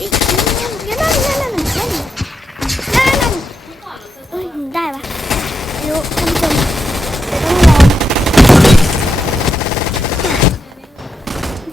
ด้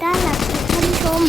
านหลังท่านชม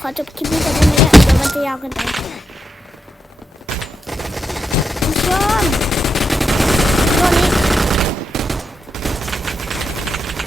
ขอจบคลิปนี้ก่อนได้ไหมเดี๋ยวมันจะยาวเกินไป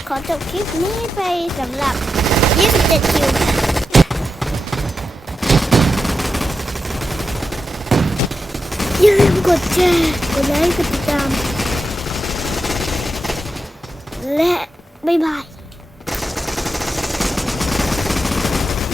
ขอจบคลิปนี้ไปสำหรับ 27 คิวอย่าลืมกดแชร์ กดไลค์ กดติดตาม และบ๊ายบาย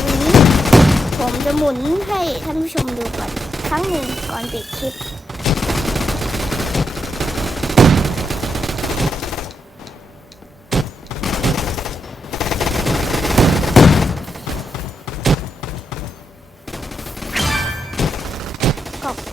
วันนี้ผมจะหมุนให้ท่านผู้ชมดูก่อน ครั้งหนึ่งก่อนปิดคลิป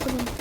ขอบคุณ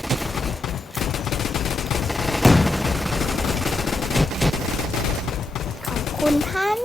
ขอบคุณท่าน